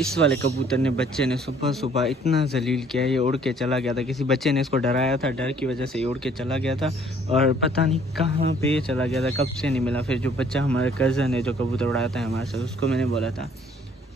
इस वाले कबूतर ने बच्चे ने सुबह सुबह इतना जलील किया, ये उड़ के चला गया था। किसी बच्चे ने इसको डराया था, डर की वजह से ये उड़ के चला गया था और पता नहीं कहाँ पे चला गया था, कब से नहीं मिला। फिर जो बच्चा हमारे कज़न है, जो कबूतर उड़ाया था हमारे साथ, उसको मैंने बोला था,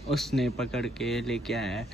उसने पकड़ के लेके आया है।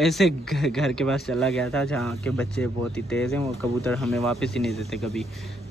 ऐसे घर के पास चला गया था जहाँ के बच्चे बहुत ही तेज़ हैं, वो कबूतर हमें वापस ही नहीं देते कभी।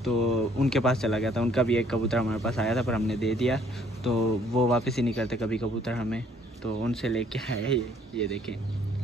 तो उनके पास चला गया था, उनका भी एक कबूतर हमारे पास आया था, पर हमने दे दिया। तो वो वापस ही नहीं करते कभी कबूतर हमें। तो उनसे लेके आए ये ये देखें,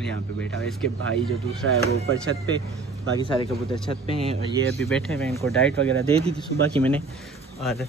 यहाँ पे बैठा हुआ इसके भाई जो दूसरा है, वो ऊपर छत पे, बाकी सारे कबूतर छत पे हैं। और ये अभी बैठे हुए हैं, इनको डाइट वगैरह दे दी थी सुबह की मैंने। और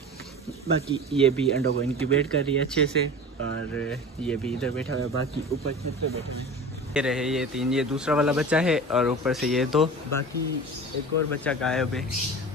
बाकी ये भी अंडों को इनकी वेट कर रही है अच्छे से। और ये भी इधर बैठा हुआ है, बाकी ऊपर छत पे बैठे हुए हैं। ये रहे, ये तीन, ये दूसरा वाला बच्चा है और ऊपर से ये दो। बाकी एक और बच्चा गायब है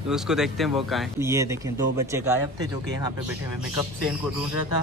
तो उसको देखते हैं वो कहाँ है। ये देखें, दो बच्चे गायब थे जो कि यहाँ पे बैठे हुए मैं कब से इनको ढूंढ रहा था,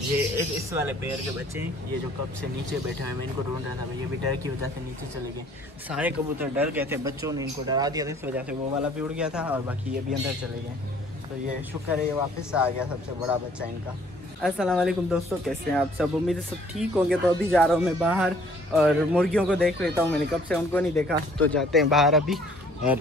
ये इस वाले पेड़ के बच्चे हैं। ये जो कब से नीचे बैठे हुए मैं इनको ढूंढ रहा था ये भी डर की वजह से नीचे चले गए। सारे कबूतर डर गए थे, बच्चों ने इनको डरा दिया था, इस वजह से वो वाला भी उड़ गया था और बाकी ये भी अंदर चले गए। तो ये शुक्र है, ये वापस आ गया सबसे बड़ा बच्चा इनका। अस्सलाम वालेकुम दोस्तों, कैसे हैं आप सब? उम्मीद है सब ठीक होंगे तो अभी जा रहा हूँ मैं बाहर और मुर्गियों को देख लेता हूँ मैंने कब से उनको नहीं देखा। तो जाते हैं बाहर अभी और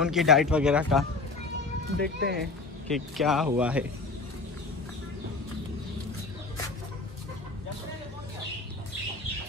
उनकी डाइट वगैरह का देखते हैं कि क्या हुआ है।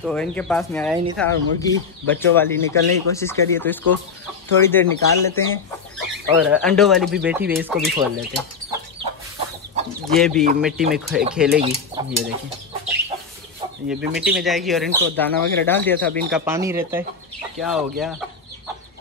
तो इनके पास में आया ही नहीं था और मुर्गी बच्चों वाली निकलने की कोशिश करिए तो इसको थोड़ी देर निकाल लेते हैं और अंडों वाली भी बैठी हुई इसको भी खोल लेते हैं। ये भी मिट्टी में खेलेगी। ये देखिए। ये भी मिट्टी में जाएगी और इनको दाना वगैरह डाल दिया था, अभी इनका पानी रहता है। क्या हो गया?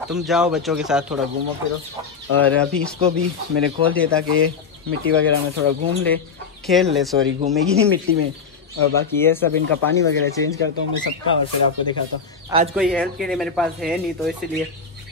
तुम जाओ बच्चों के साथ थोड़ा घूमो फिरो। और अभी इसको भी मैंने खोल दिया था कि ये मिट्टी वगैरह में थोड़ा घूम ले, खेल ले, सॉरी, घूमेगी नहीं मिट्टी में। और बाकी ये सब, इनका पानी वगैरह चेंज करता हूँ मैं सबका और फिर आपको दिखाता हूँ। आज कोई हेल्प के लिए मेरे पास है नहीं तो इसलिए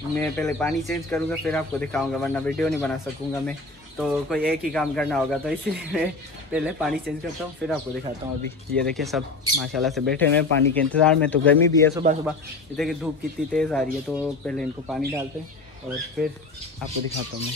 मैं पहले पानी चेंज करूँगा, फिर आपको दिखाऊँगा, वरना वीडियो नहीं बना सकूँगा मैं। तो कोई एक ही काम करना होगा तो इसीलिए पहले पानी चेंज करता हूँ, फिर आपको दिखाता हूँ अभी। ये देखिए सब, माशाल्लाह से बैठे हुए हैं, पानी के इंतज़ार में तो गर्मी भी है सुबह सुबह। ये देखिए धूप कितनी तेज़ आ रही है तो पहले इनको पानी डालते हैं, और फिर आपको दिखाता हूँ मैं।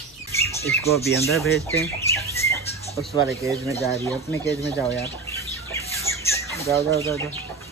इसको अभी अंदर भेजते हैं। उस वाले केज में जा रही है, अपने केज में जाओ यार। जाओ जाओ जाओ जाओ।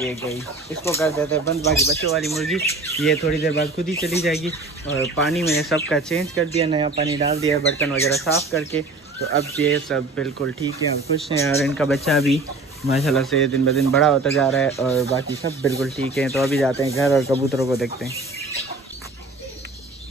ये गई। इसको कर देते हैं बंद। बाकी बच्चों वाली मुर्गी, ये थोड़ी देर बाद खुद ही चली जाएगी। और पानी मैंने सबका चेंज कर दिया, नया पानी डाल दिया, बर्तन वगैरह साफ़ करके। तो अब ये सब बिल्कुल ठीक है और खुश हैं। और इनका बच्चा भी, माशाल्लाह से दिन ब दिन बड़ा होता जा रहा है। और बाकी सब बिल्कुल ठीक है। तो अभी जाते हैं घर और कबूतरों को देखते हैं।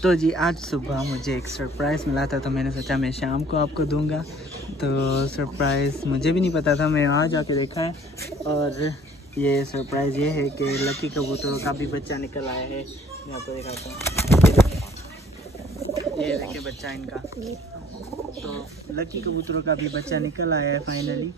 तो जी, आज सुबह मुझे एक सरप्राइज़ मिला था तो मैंने सोचा मैं शाम को आपको दूँगा। तो सरप्राइज़ मुझे भी नहीं पता था, मैं आज आके देखा है। और ये सरप्राइज़ ये है कि लकी कबूतरों का भी बच्चा निकल आया है। मैं आपको दिखाता हूँ। ये देखिए बच्चा इनका। तो लकी कबूतरों का भी बच्चा निकल आया है फाइनली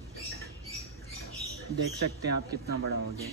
देख सकते हैं आप कितना बड़ा हो गया।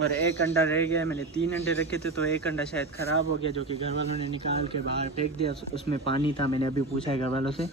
और एक अंडा रह गया, मैंने तीन अंडे रखे थे तो एक अंडा शायद ख़राब हो गया, जो कि घर वालों ने निकाल के बाहर फेंक दिया। उसमें पानी था, मैंने अभी पूछा है घर वालों से।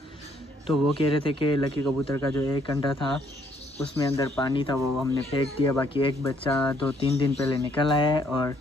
तो वो कह रहे थे कि लकी कबूतर का जो एक अंडा था उसमें अंदर पानी था, वो हमने फेंक दिया। बाकी एक बच्चा दो तीन दिन पहले निकल आया है और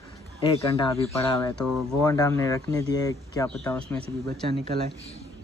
एक अंडा अभी पड़ा हुआ है। तो वो अंडा हमने रखने दिए क्या पता उसमें से भी बच्चा निकल आए।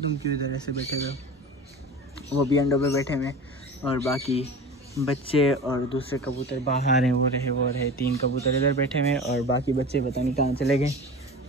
तुम क्यों इधर ऐसे बैठे हुए वो भी अंडों पे बैठे हुए और बाकी बच्चे और दूसरे कबूतर बाहर हैं, वो रहे वो रहे, तीन कबूतर इधर बैठे हुए और बाकी बच्चे पता नहीं कहाँ चले गए।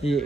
ये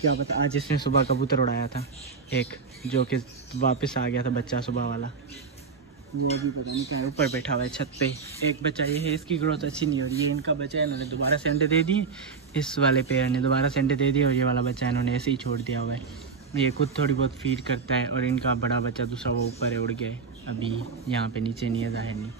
क्या पता आज इसने सुबह कबूतर उड़ाया था, एक, जो कि वापस आ गया था बच्चा सुबह वाला। वो अभी पता नहीं क्या ऊपर बैठा हुआ है छत पे। एक बच्चा ये है, इसकी ग्रोथ अच्छी नहीं हो रही है, इनका बच्चा है, इन्होंने दोबारा से अंडे दे। दिए इस वाले पेयर ने दोबारा से अंडे दे दिए और ये वाला बच्चा इन्होंने ऐसे ही छोड़ दिया हुआ है। ये खुद थोड़ी बहुत फ़ीड करता है और इनका बड़ा बच्चा दूसरा वो ऊपर है, उड़ गया है। अभी यहाँ पे नीचे नहीं है, ज़ाहिर नहीं।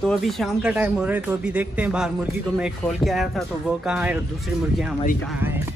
तो अभी शाम का टाइम हो रहा है तो अभी देखते हैं बाहर मुर्गी को मैं खोल के आया था तो वो कहाँ है और दूसरी मुर्गियाँ हमारी कहाँ है।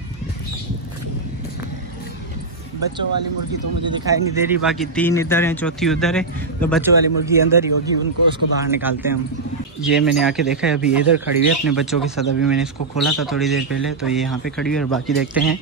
बच्चों वाली मुर्गी तो मुझे दिखाई नहीं दे रही, बाकी तीन इधर हैं, चौथी उधर है। तो बच्चों वाली मुर्गी अंदर ही होगी, उनको उसको बाहर निकालते हैं हम। ये मैंने आके देखा है, अभी इधर खड़ी हुई है, अपने बच्चों के साथ। अभी मैंने इसको खोला था थोड़ी देर पहले तो ये यहाँ पे खड़ी हुई और बाकी देखते हैं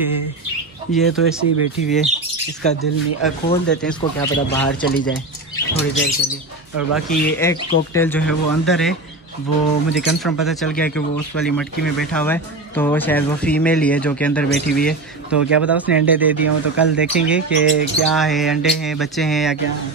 कि ये तो ऐसे ही बैठी हुई है। इसका दिल नहीं खोल देते हैं इसको, क्या पता बाहर चली जाए थोड़ी देर के लिए। और बाकी ये एक कॉकटेल जो है वो अंदर है। वो मुझे कंफर्म पता चल गया कि वो उस वाली मटकी में बैठा हुआ है तो शायद वो फीमेल ही है जो कि अंदर बैठी हुई है। तो क्या पता उसने अंडे दे दिए हो तो कल देखेंगे कि क्या है, अंडे हैं, बच्चे हैं या क्या है।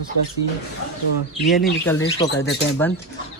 उसका सीन तो ये नहीं निकल रही इसको कर देते हैं बंद,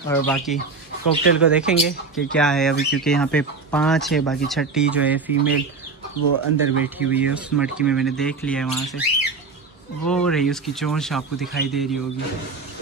और बाकी कॉकटेल को देखेंगे कि क्या है अभी, क्योंकि यहाँ पे पाँच है, बाकी छठी जो है फीमेल वो अंदर बैठी हुई है। उस मटकी में मैंने देख लिया है वहाँ से। वो रही उसकी चोंच, आपको दिखाई दे रही होगी।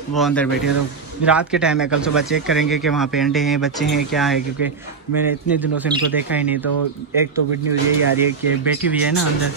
वो अंदर बैठी है तो रात के टाइम है, कल सुबह चेक करेंगे कि वहाँ पे अंडे हैं, बच्चे हैं, क्या है, क्योंकि मैंने इतने दिनों से इनको देखा ही नहीं तो एक तो गुड न्यूज़ यही आ रही है कि बैठी हुई है ना अंदर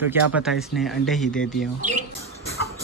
तो क्या पता इसने अंडे ही दे दिए हो।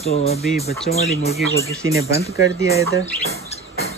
तो अभी बच्चों वाली मुर्गी को किसी ने बंद कर दिया इधर।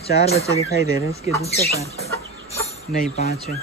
चार बच्चे दिखाई दे रहे हैं, इसके दूसरे का नहीं, पाँच है।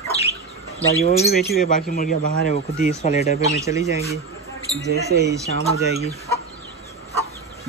बाकी वो भी बैठी हुई है, बाकी मुर्गियाँ बाहर है, वो खुद ही इस वाले डब्बे में चली जाएँगी। जैसे ही शाम हो जाएगी।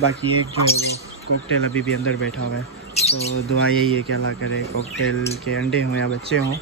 बाकी एक जो कॉकटेल अभी भी अंदर बैठा हुआ है। तो दुआ यही है कि अल्लाह करे कॉकटेल के अंडे हों या बच्चे हों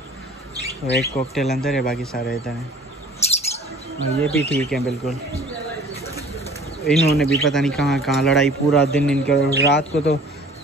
तो एक कॉकटेल अंदर है, बाकी सारे इधर हैं। ये भी ठीक है, बिल्कुल। इन्होंने भी पता नहीं कहाँ कहाँ लड़ाई पूरा दिन इनका रात को तो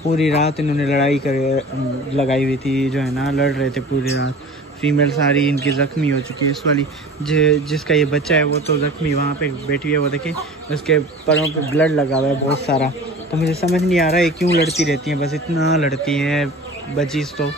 पूरी रात इन्होंने लड़ाई कर लगाई हुई थी, जो है ना, लड़ रहे थे पूरी रात। फीमेल सारी इनकी ज़ख्मी हो चुकी है। इस वाली जि, जिसका ये बच्चा है वो तो ज़ख्मी वहाँ पे बैठी है वो देखें उसके पैरों पे ब्लड लगा हुआ है बहुत सारा। तो मुझे समझ नहीं आ रहा है क्यों लड़ती रहती हैं बस इतना लड़ती हैं बजीज़ तो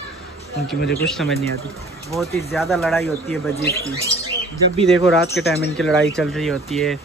उनकी मुझे कुछ समझ नहीं आती। बहुत ही ज़्यादा लड़ाई होती है बजीज़ की। जब भी देखो रात के टाइम इनकी लड़ाई चल रही होती है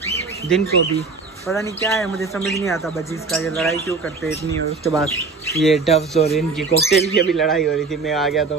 दिन को भी। पता नहीं क्या है, मुझे समझ नहीं आता बजीज का ये लड़ाई क्यों करते इतनी, और उसके बाद ये डव्स और इनकी कॉकटेल की अभी लड़ाई हो रही थी, मैं आ गया तो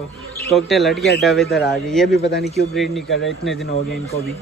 कॉकटेल हट गया, डव इधर आ गई। ये भी पता नहीं क्यों ब्रीड नहीं कर रहे, इतने दिन हो गए इनको भी।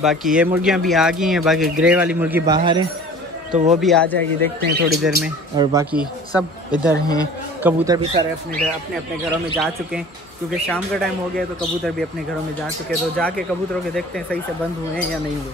बाकी ये मुर्गियाँ भी आ गई हैं, बाकी ग्रे वाली मुर्गी बाहर है तो वो भी आ जाएगी, देखते हैं थोड़ी देर में। और बाकी सब इधर हैं, कबूतर भी सारे अपने अपने अपने घरों में जा चुके हैं। क्योंकि शाम का टाइम हो गया तो कबूतर भी अपने घरों में जा चुके हैं। तो जाके कबूतरों के देखते हैं सही से बंद हुए हैं या नहीं हुए।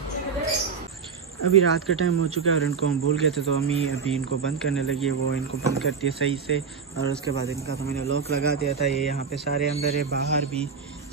अभी रात का टाइम हो चुका है और इनको हम भूल गए थे तो अम्मी अभी इनको बंद करने लगी है, वो इनको बंद करती है सही से, और उसके बाद इनका तो मैंने लॉक लगा दिया था, ये यहाँ पे सारे अंदर है, बाहर भी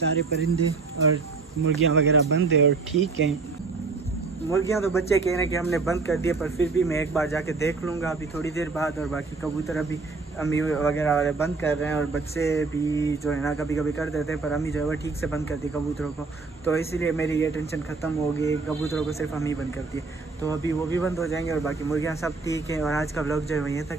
सारे परिंदे और मुर्गियाँ वगैरह बंद है, और ठीक हैं। मुर्गियाँ तो बच्चे कह रहे हैं कि हमने बंद कर दिए, पर फिर भी मैं एक बार जाके देख लूँगा अभी थोड़ी देर बाद, और बाकी कबूतर अभी अम्मी वगैरह वाले बंद कर रहे हैं और बच्चे भी जो है ना कभी कभी कर देते हैं, पर अम्मी जो है वो ठीक से बंद करती है कबूतरों को। तो इसीलिए मेरी ये टेंशन ख़त्म हो गई, कबूतरों को सिर्फ़ अम्मी बंद करती है। तो अभी वो भी बंद हो जाएँगे और बाकी मुर्गियाँ सब ठीक हैं और आज का ब्लॉग जो है वहीं तक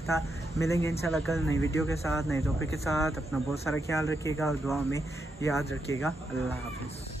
था। मिलेंगे इंशाल्लाह कल नई वीडियो के साथ, नए टॉपिक के साथ। अपना बहुत सारा ख्याल रखिएगा और दुआ में याद रखिएगा। अल्लाह हाफिज़।